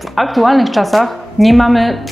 W aktualnych czasach nie mamy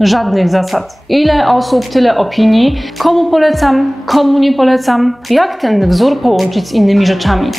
żadnych zasad. Ile osób, tyle opinii. Komu polecam, komu nie polecam. Jak ten wzór połączyć z innymi rzeczami.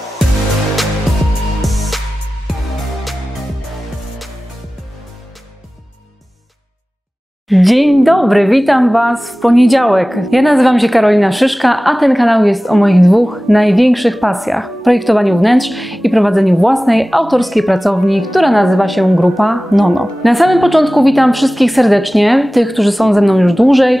Dzień dobry, witam Was w poniedziałek. Ja nazywam się Karolina Szyszka, a ten kanał jest o moich dwóch największych pasjach: projektowaniu wnętrz i prowadzeniu własnej autorskiej pracowni, która nazywa się Grupa Nono. Na samym początku witam wszystkich serdecznie, tych, którzy są ze mną już dłużej,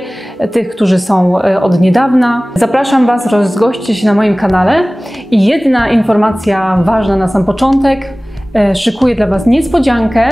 tych, którzy są e, od niedawna. Zapraszam Was, rozgoście się na moim kanale i jedna informacja ważna na sam początek. E, szykuję dla Was niespodziankę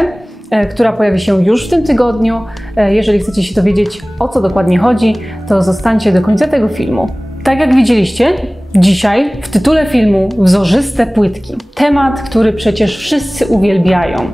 która pojawi się już w tym tygodniu. E, jeżeli chcecie się dowiedzieć, o co dokładnie chodzi, to zostańcie do końca tego filmu. Tak jak widzieliście, dzisiaj w tytule filmu wzorzyste płytki. Temat, który przecież wszyscy uwielbiają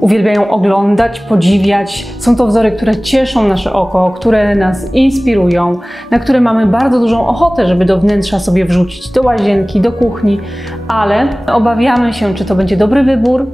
uwielbiają oglądać, podziwiać. Są to wzory, które cieszą nasze oko, które nas inspirują, na które mamy bardzo dużą ochotę, żeby do wnętrza sobie wrzucić, do łazienki, do kuchni, ale obawiamy się, czy to będzie dobry wybór,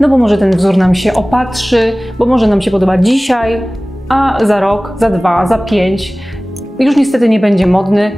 no bo może ten wzór nam się opatrzy, bo może nam się podoba dzisiaj, a za rok, za dwa, za pięć już niestety nie będzie modny,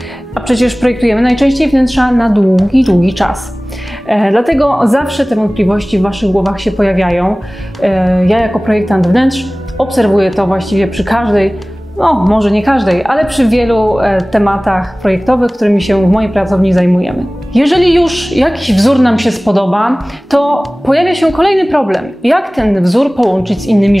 a przecież projektujemy najczęściej wnętrza na długi, długi czas. E, dlatego zawsze te wątpliwości w Waszych głowach się pojawiają. E, ja jako projektant wnętrz obserwuję to właściwie przy każdej no może nie każdej, ale przy wielu e, tematach projektowych, którymi się w mojej pracowni zajmujemy. Jeżeli już jakiś wzór nam się spodoba, to pojawia się kolejny problem. Jak ten wzór połączyć z innymi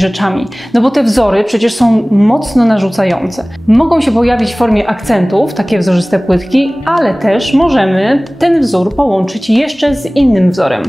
rzeczami? No bo te wzory przecież są mocno narzucające. Mogą się pojawić w formie akcentów, takie wzorzyste płytki, ale też możemy ten wzór połączyć jeszcze z innym wzorem.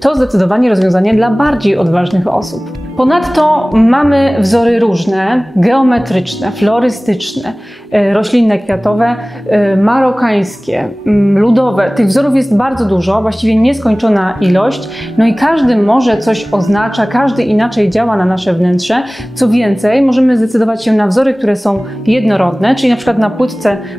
To zdecydowanie rozwiązanie dla bardziej odważnych osób. Ponadto mamy wzory różne, geometryczne, florystyczne, e, roślinne, kwiatowe, e, marokańskie, mm, ludowe. Tych wzorów jest bardzo dużo, właściwie nieskończona ilość. No i każdy może coś oznacza, każdy inaczej działa na nasze wnętrze. Co więcej, możemy zdecydować się na wzory, które są jednorodne, czyli na przykład na płytce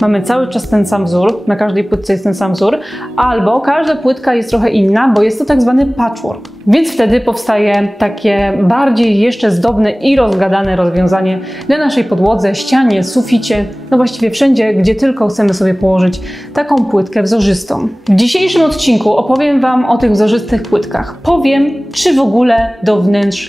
mamy cały czas ten sam wzór, na każdej płytce jest ten sam wzór, albo każda płytka jest trochę inna, bo jest to tak zwany patchwork. Więc wtedy powstaje takie bardziej jeszcze zdobne i rozgadane rozwiązanie na naszej podłodze, ścianie, suficie, no właściwie wszędzie, gdzie tylko chcemy sobie położyć taką płytkę wzorzystą. W dzisiejszym odcinku opowiem Wam o tych wzorzystych płytkach. Powiem, czy w ogóle do wnętrz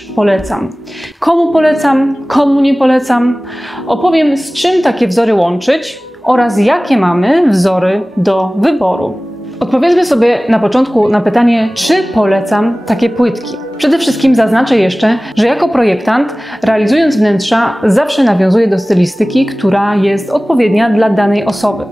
polecam. Komu polecam, komu nie polecam. Opowiem, z czym takie wzory łączyć oraz jakie mamy wzory do wyboru. Odpowiedzmy sobie na początku na pytanie, czy polecam takie płytki. Przede wszystkim zaznaczę jeszcze, że jako projektant, realizując wnętrza, zawsze nawiązuję do stylistyki, która jest odpowiednia dla danej osoby.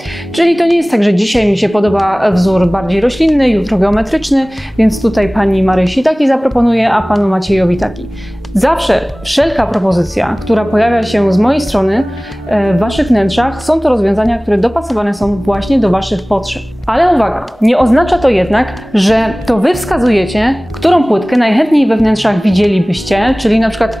Czyli to nie jest tak, że dzisiaj mi się podoba wzór bardziej roślinny, jutro geometryczny, więc tutaj pani Marysi taki zaproponuję, a panu Maciejowi taki. Zawsze wszelka propozycja, która pojawia się z mojej strony e, w Waszych wnętrzach, są to rozwiązania, które dopasowane są właśnie do Waszych potrzeb. Ale uwaga, nie oznacza to jednak, że to Wy wskazujecie, którą płytkę najchętniej we wnętrzach widzielibyście, czyli na przykład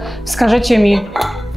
wskażecie mi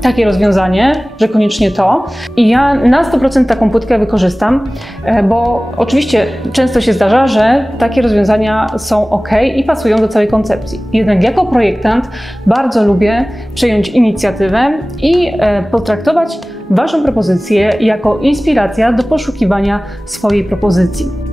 takie rozwiązanie, że koniecznie to. I ja na 100% taką płytkę wykorzystam, e, bo oczywiście często się zdarza, że takie rozwiązania są ok i pasują do całej koncepcji. Jednak jako projektant bardzo lubię przejąć inicjatywę i e, potraktować Waszą propozycję jako inspiracja do poszukiwania swojej propozycji.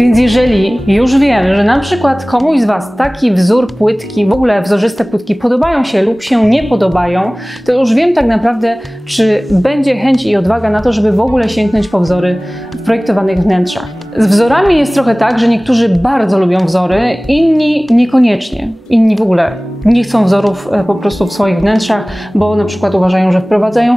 Więc jeżeli już wiem, że na przykład komuś z Was taki wzór płytki, w ogóle wzorzyste płytki podobają się lub się nie podobają, to już wiem tak naprawdę, czy będzie chęć i odwaga na to, żeby w ogóle sięgnąć po wzory w projektowanych wnętrzach. Z wzorami jest trochę tak, że niektórzy bardzo lubią wzory, inni niekoniecznie. Inni w ogóle nie chcą wzorów e, po prostu w swoich wnętrzach, bo na przykład uważają, że wprowadzają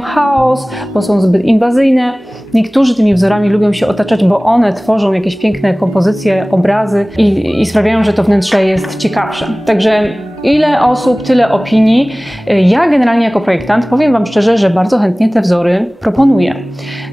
chaos, bo są zbyt inwazyjne. Niektórzy tymi wzorami lubią się otaczać, bo one tworzą jakieś piękne kompozycje, obrazy i, i sprawiają, że to wnętrze jest ciekawsze. Także ile osób, tyle opinii. Ja generalnie jako projektant powiem Wam szczerze, że bardzo chętnie te wzory proponuję.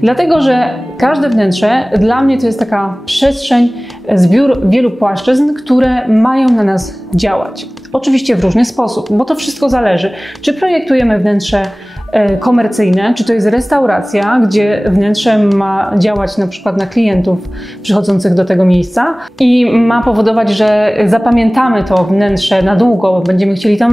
Dlatego, że każde wnętrze dla mnie to jest taka przestrzeń, zbiór wielu płaszczyzn, które mają na nas działać. Oczywiście w różny sposób, bo to wszystko zależy, czy projektujemy wnętrze E, komercyjne, czy to jest restauracja, gdzie wnętrze ma działać na przykład na klientów przychodzących do tego miejsca i ma powodować, że zapamiętamy to wnętrze na długo, będziemy chcieli tam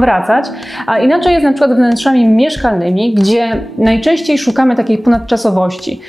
wracać, a inaczej jest na przykład wnętrzami mieszkalnymi, gdzie najczęściej szukamy takiej ponadczasowości,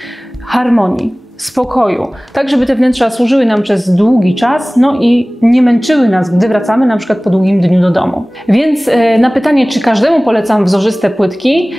harmonii spokoju, tak żeby te wnętrza służyły nam przez długi czas, no i nie męczyły nas, gdy wracamy na przykład po długim dniu do domu. Więc e, na pytanie, czy każdemu polecam wzorzyste płytki,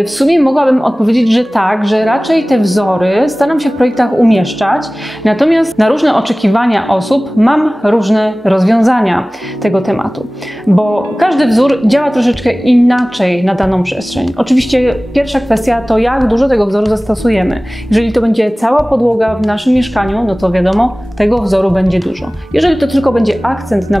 w sumie mogłabym odpowiedzieć, że tak, że raczej te wzory staram się w projektach umieszczać, natomiast na różne oczekiwania osób mam różne rozwiązania tego tematu, bo każdy wzór działa troszeczkę inaczej na daną przestrzeń. Oczywiście pierwsza kwestia to jak dużo tego wzoru zastosujemy. Jeżeli to będzie cała podłoga w naszym mieszkaniu, no to wiadomo, tego wzoru będzie dużo. Jeżeli to tylko będzie akcent na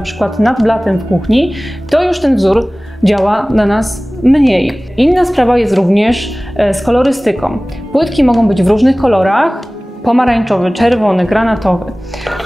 przykład nad blatem w kuchni, to już ten wzór działa na nas mniej. Inna sprawa jest również e, z kolorystyką. Płytki mogą być w różnych kolorach, pomarańczowy, czerwony, granatowy,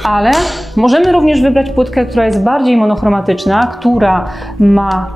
ale możemy również wybrać płytkę, która jest bardziej monochromatyczna, która ma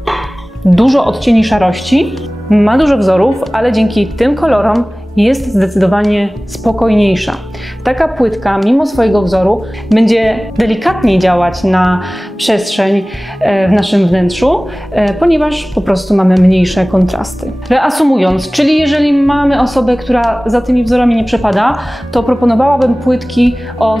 dużo odcieni szarości, ma dużo wzorów, ale dzięki tym kolorom jest zdecydowanie spokojniejsza. Taka płytka, mimo swojego wzoru, będzie delikatniej działać na przestrzeń e, w naszym wnętrzu, e, ponieważ po prostu mamy mniejsze kontrasty. Reasumując, czyli jeżeli mamy osobę, która za tymi wzorami nie przepada, to proponowałabym płytki o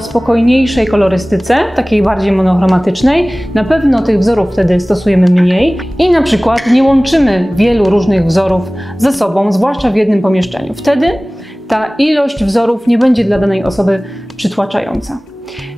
spokojniejszej kolorystyce, takiej bardziej monochromatycznej. Na pewno tych wzorów wtedy stosujemy mniej i na przykład nie łączymy wielu różnych wzorów ze sobą, zwłaszcza w jednym pomieszczeniu. Wtedy ta ilość wzorów nie będzie dla danej osoby przytłaczająca.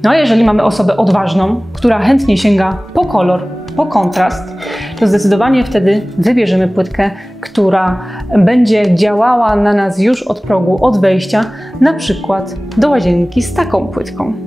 No a jeżeli mamy osobę odważną, która chętnie sięga po kolor, po kontrast, to zdecydowanie wtedy wybierzemy płytkę, która będzie działała na nas już od progu, od wejścia, na przykład do łazienki z taką płytką.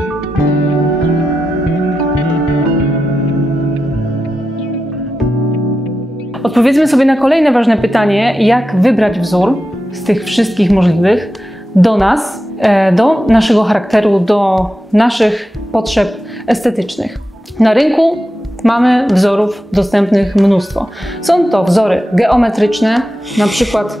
Odpowiedzmy sobie na kolejne ważne pytanie, jak wybrać wzór z tych wszystkich możliwych do nas, e, do naszego charakteru, do naszych potrzeb estetycznych. Na rynku mamy wzorów dostępnych mnóstwo. Są to wzory geometryczne, na przykład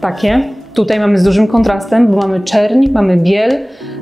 takie. Tutaj mamy z dużym kontrastem, bo mamy czerń, mamy biel,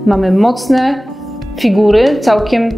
mamy mocne figury całkiem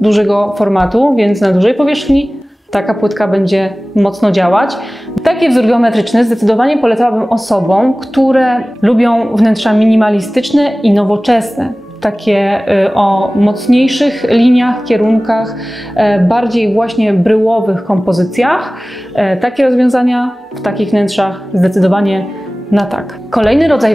dużego formatu, więc na dużej powierzchni taka płytka będzie mocno działać. Taki wzór geometryczny zdecydowanie polecałabym osobom, które lubią wnętrza minimalistyczne i nowoczesne takie y, o mocniejszych liniach, kierunkach, e, bardziej właśnie bryłowych kompozycjach. E, takie rozwiązania w takich wnętrzach zdecydowanie na tak. Kolejny rodzaj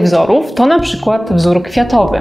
wzorów to na przykład wzór kwiatowy.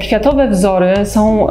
Kwiatowe wzory są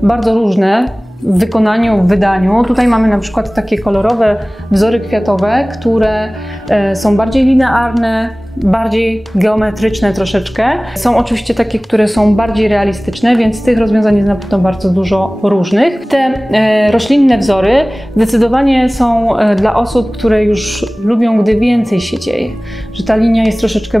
bardzo różne, w wykonaniu, w wydaniu. Tutaj mamy na przykład takie kolorowe wzory kwiatowe, które e, są bardziej linearne, bardziej geometryczne troszeczkę. Są oczywiście takie, które są bardziej realistyczne, więc tych rozwiązań jest na pewno bardzo dużo różnych. Te e, roślinne wzory zdecydowanie są e, dla osób, które już lubią, gdy więcej się dzieje, że ta linia jest troszeczkę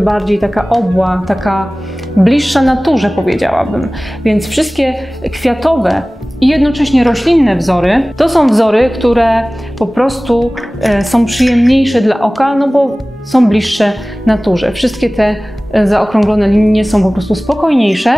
bardziej taka obła, taka bliższa naturze powiedziałabym. Więc wszystkie kwiatowe i jednocześnie roślinne wzory to są wzory, które po prostu e, są przyjemniejsze dla oka, no bo są bliższe naturze. Wszystkie te e, zaokrąglone linie są po prostu spokojniejsze,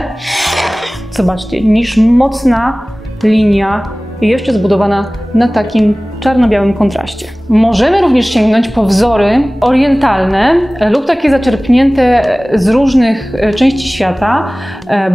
zobaczcie, niż mocna linia jeszcze zbudowana na takim czarno-białym kontraście. Możemy również sięgnąć po wzory orientalne lub takie zaczerpnięte z różnych e, części świata,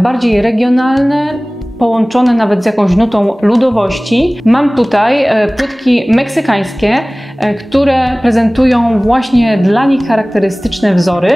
bardziej regionalne, połączone nawet z jakąś nutą ludowości. Mam tutaj e, płytki meksykańskie, e, które prezentują właśnie dla nich charakterystyczne wzory.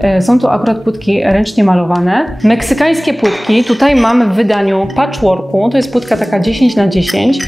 E, są to akurat płytki ręcznie malowane. Meksykańskie płytki tutaj mamy w wydaniu patchworku, to jest płytka taka 10 na 10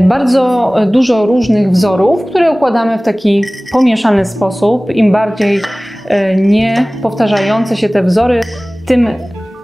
bardzo dużo różnych wzorów, które układamy w taki pomieszany sposób. Im bardziej nie powtarzające się te wzory, tym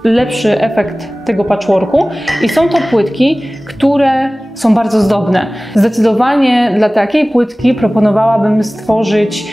lepszy efekt tego patchworku i są to płytki, które są bardzo zdobne. Zdecydowanie dla takiej płytki proponowałabym stworzyć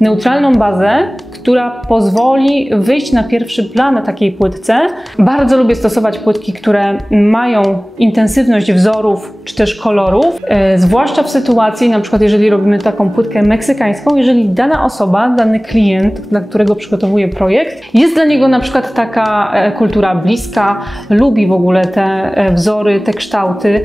neutralną bazę, która pozwoli wyjść na pierwszy plan na takiej płytce. Bardzo lubię stosować płytki, które mają intensywność wzorów czy też kolorów, e, zwłaszcza w sytuacji, na przykład jeżeli robimy taką płytkę meksykańską, jeżeli dana osoba, dany klient, dla którego przygotowuję projekt, jest dla niego na przykład taka e, kultura bliska, lubi w ogóle te e, wzory, te kształty.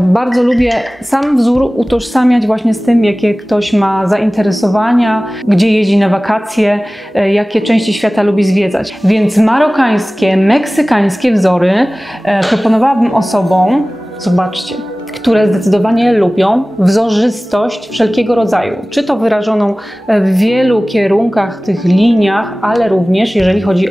Bardzo lubię sam wzór utożsamiać właśnie z tym, jakie ktoś ma zainteresowania, gdzie jeździ na wakacje, E, jakie części świata lubi zwiedzać. Więc marokańskie, meksykańskie wzory e, proponowałabym osobom, zobaczcie, które zdecydowanie lubią wzorzystość wszelkiego rodzaju, czy to wyrażoną w wielu kierunkach, tych liniach, ale również jeżeli chodzi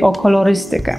o kolorystykę.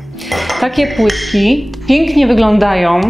Takie płytki pięknie wyglądają,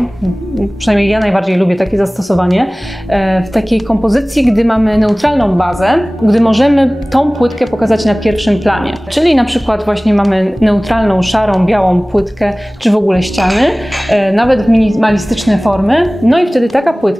przynajmniej ja najbardziej lubię takie zastosowanie, e, w takiej kompozycji, gdy mamy neutralną bazę, gdy możemy tą płytkę pokazać na pierwszym planie. Czyli na przykład właśnie mamy neutralną, szarą, białą płytkę, czy w ogóle ściany, e, nawet w minimalistyczne formy, no i wtedy taka płytka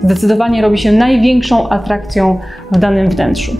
zdecydowanie robi się największą atrakcją w danym wnętrzu.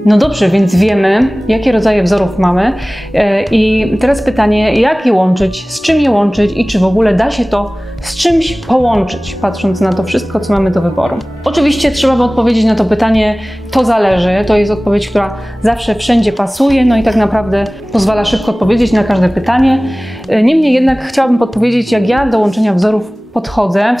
No dobrze, więc wiemy, jakie rodzaje wzorów mamy. E, I teraz pytanie, jak je łączyć, z czym je łączyć i czy w ogóle da się to z czymś połączyć, patrząc na to wszystko, co mamy do wyboru. Oczywiście trzeba by odpowiedzieć na to pytanie, to zależy. To jest odpowiedź, która zawsze wszędzie pasuje, no i tak naprawdę pozwala szybko odpowiedzieć na każde pytanie. Niemniej jednak chciałabym podpowiedzieć, jak ja do łączenia wzorów podchodzę w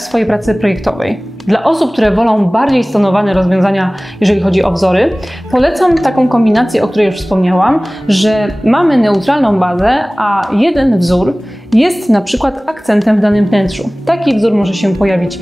swojej pracy projektowej. Dla osób, które wolą bardziej stonowane rozwiązania, jeżeli chodzi o wzory, polecam taką kombinację, o której już wspomniałam, że mamy neutralną bazę, a jeden wzór jest na przykład akcentem w danym wnętrzu. Taki wzór może się pojawić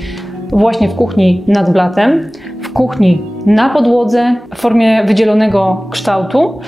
właśnie w kuchni nad blatem, w kuchni na podłodze w formie wydzielonego kształtu.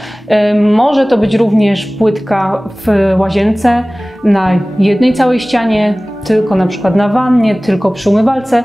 Może to być również płytka w łazience na jednej całej ścianie, tylko na przykład na wannie, tylko przy umywalce.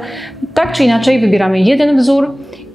Tak czy inaczej wybieramy jeden wzór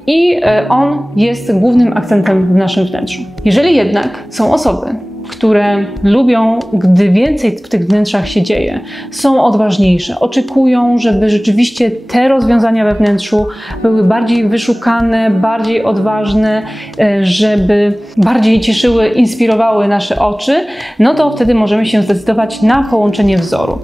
i e, on jest głównym akcentem w naszym wnętrzu. Jeżeli jednak są osoby, które lubią, gdy więcej w tych wnętrzach się dzieje, są odważniejsze, oczekują, żeby rzeczywiście te rozwiązania we wnętrzu były bardziej wyszukane, bardziej odważne, e, żeby bardziej cieszyły, inspirowały nasze oczy, no to wtedy możemy się zdecydować na połączenie wzoru.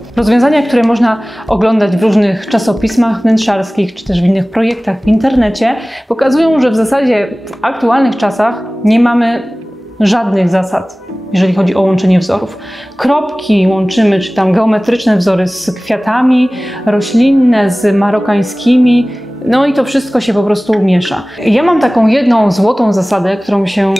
Rozwiązania, które można oglądać w różnych czasopismach wnętrzarskich, czy też w innych projektach w internecie, pokazują, że w zasadzie w aktualnych czasach nie mamy żadnych zasad jeżeli chodzi o łączenie wzorów. Kropki łączymy, czy tam geometryczne wzory z kwiatami, roślinne z marokańskimi. No i to wszystko się po prostu miesza. Ja mam taką jedną złotą zasadę, którą się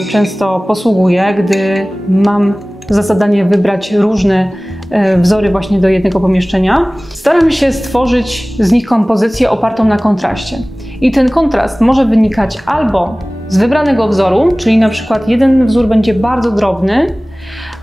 często posługuję, gdy mam za zadanie wybrać różne e, wzory właśnie do jednego pomieszczenia. Staram się stworzyć z nich kompozycję opartą na kontraście. I ten kontrast może wynikać albo z wybranego wzoru, czyli na przykład jeden wzór będzie bardzo drobny,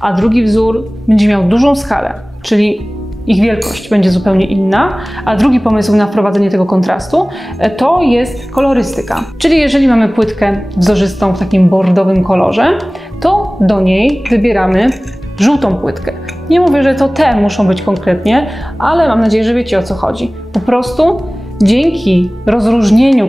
a drugi wzór będzie miał dużą skalę, czyli ich wielkość będzie zupełnie inna, a drugi pomysł na wprowadzenie tego kontrastu e, to jest kolorystyka. Czyli jeżeli mamy płytkę wzorzystą w takim bordowym kolorze, to do niej wybieramy żółtą płytkę. Nie mówię, że to te muszą być konkretnie, ale mam nadzieję, że wiecie o co chodzi. Po prostu dzięki rozróżnieniu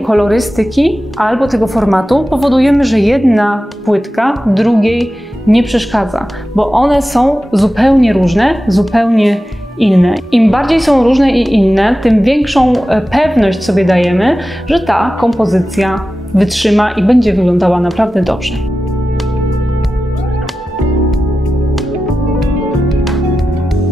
kolorystyki albo tego formatu powodujemy, że jedna płytka drugiej nie przeszkadza, bo one są zupełnie różne, zupełnie inne. Im bardziej są różne i inne, tym większą e, pewność sobie dajemy, że ta kompozycja wytrzyma i będzie wyglądała naprawdę dobrze.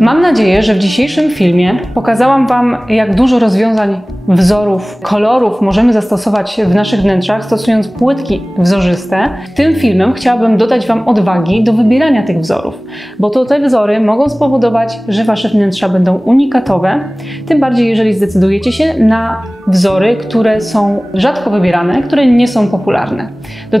Mam nadzieję, że w dzisiejszym filmie pokazałam Wam, jak dużo rozwiązań, wzorów, kolorów możemy zastosować w naszych wnętrzach, stosując płytki wzorzyste. Tym filmem chciałabym dodać Wam odwagi do wybierania tych wzorów, bo to te wzory mogą spowodować, że Wasze wnętrza będą unikatowe, tym bardziej jeżeli zdecydujecie się na wzory, które są rzadko wybierane, które nie są popularne. Do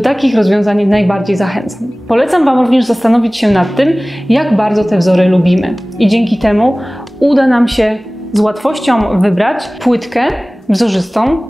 takich rozwiązań najbardziej zachęcam. Polecam Wam również zastanowić się nad tym, jak bardzo te wzory lubimy. I dzięki temu uda nam się z łatwością wybrać płytkę wzorzystą,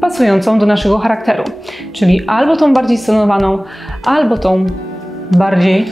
pasującą do naszego charakteru. Czyli albo tą bardziej stonowaną, albo tą bardziej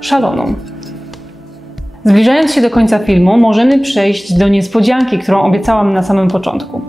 szaloną. Zbliżając się do końca filmu, możemy przejść do niespodzianki, którą obiecałam na samym początku.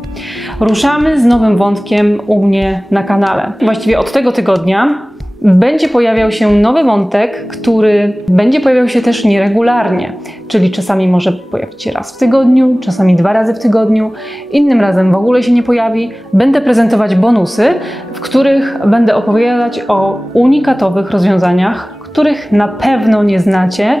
Ruszamy z nowym wątkiem u mnie na kanale. Właściwie od tego tygodnia będzie pojawiał się nowy wątek, który będzie pojawiał się też nieregularnie, czyli czasami może pojawić się raz w tygodniu, czasami dwa razy w tygodniu, innym razem w ogóle się nie pojawi. Będę prezentować bonusy, w których będę opowiadać o unikatowych rozwiązaniach, których na pewno nie znacie,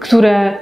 które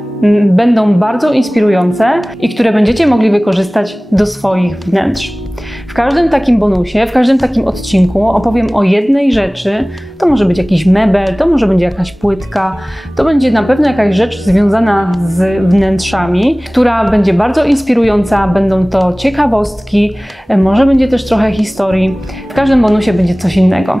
będą bardzo inspirujące i które będziecie mogli wykorzystać do swoich wnętrz. W każdym takim bonusie, w każdym takim odcinku opowiem o jednej rzeczy. To może być jakiś mebel, to może będzie jakaś płytka, to będzie na pewno jakaś rzecz związana z wnętrzami, która będzie bardzo inspirująca. Będą to ciekawostki, może będzie też trochę historii. W każdym bonusie będzie coś innego.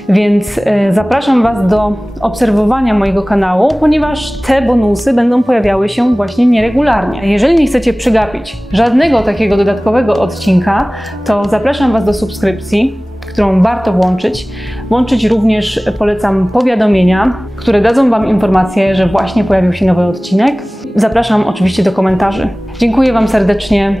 Więc e, zapraszam Was do obserwowania mojego kanału, ponieważ te bonusy będą pojawiały się właśnie nieregularnie. Jeżeli nie chcecie przegapić żadnego takiego dodatkowego odcinka, to zapraszam Was do subskrypcji, którą warto włączyć. Włączyć również polecam powiadomienia, które dadzą Wam informację, że właśnie pojawił się nowy odcinek. Zapraszam oczywiście do komentarzy. Dziękuję Wam serdecznie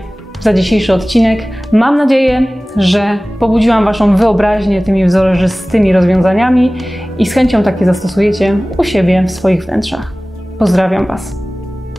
za dzisiejszy odcinek. Mam nadzieję, że pobudziłam Waszą wyobraźnię tymi wzorzystymi rozwiązaniami i z chęcią takie zastosujecie u siebie w swoich wnętrzach. Pozdrawiam Was.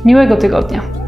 Miłego tygodnia.